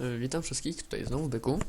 Y, Witam wszystkich, tutaj znowu Byku.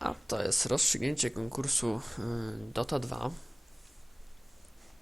A to jest rozstrzygnięcie konkursu y, Dota 2.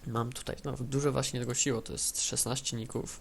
Mam tutaj, no dużo właśnie tego siło, to jest 16 ników.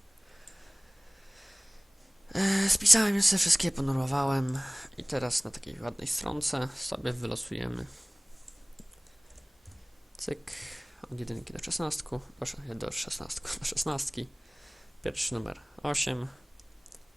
E, Spisałem już wszystkie, ponurowałem i teraz na takiej ładnej stronce sobie wylosujemy. Cyk, od jedynki do 16, proszę, do 16, do 16. Pierwszy numer 8,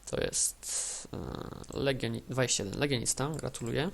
to jest e, Legioni 21 Legionista, gratuluję.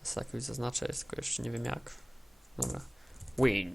Jest jakoś zaznaczę, jest tylko jeszcze nie wiem jak. Dobra. Win.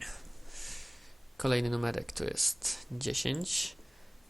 Kolejny numerek to jest 10.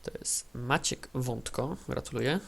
To jest Maciek Wątko, gratuluję.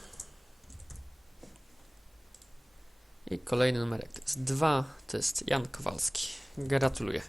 I kolejny numerek to jest 2, to jest Jan Kowalski, gratuluję.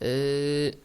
Yy,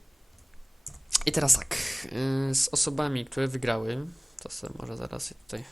I teraz tak, yy, z osobami, które wygrały, to sobie może zaraz je tutaj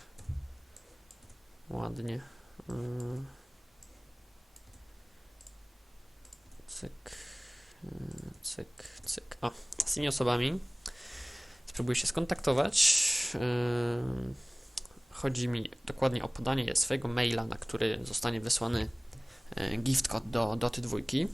ładnie. yy, Cyk, yy, cyk, cyk. O, z tymi osobami spróbuję się skontaktować. Yy, Chodzi mi dokładnie o podanie swojego maila, na który zostanie wysłany gift code do Doty dwójki.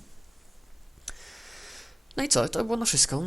No i co, to było na wszystko.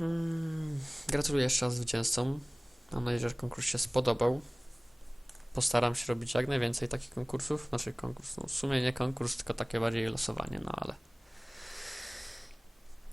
Mm, Gratuluję jeszcze raz zwycięzcom. Mam nadzieję, że konkurs się spodobał. Postaram się robić jak najwięcej takich konkursów. Znaczy konkurs, no w sumie nie konkurs, tylko takie bardziej losowanie, no ale...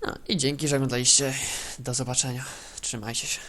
No i dzięki, że oglądaliście. Do zobaczenia. Trzymajcie się.